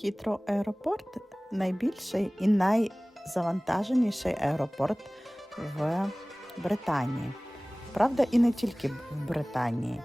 Хітро аеропорт найбільший і найзавантаженіший аеропорт в Британії. Правда, і не тільки в Британії.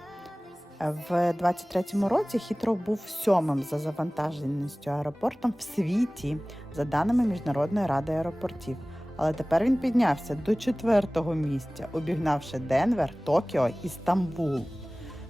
В 23-му році Хітро був сьомим за завантаженістю аеропортом в світі, за даними Міжнародної ради аеропортів. Але тепер він піднявся до четвертого місця, обігнавши Денвер, Токіо і Стамбул.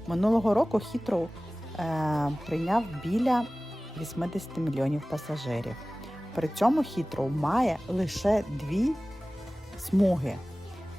Минулого року Хітроу е, прийняв біля 80 мільйонів пасажирів. При цьому Хітроу має лише дві смуги.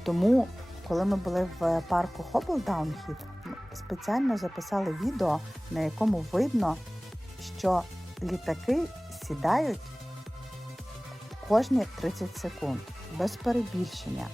Тому, коли ми були в парку Хоблдаунхіт, ми спеціально записали відео, на якому видно, що літаки сідають кожні 30 секунд, без перебільшення.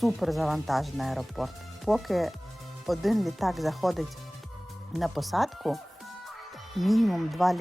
Супер завантажений аеропорт. Поки один літак заходить на посадку, мінімум два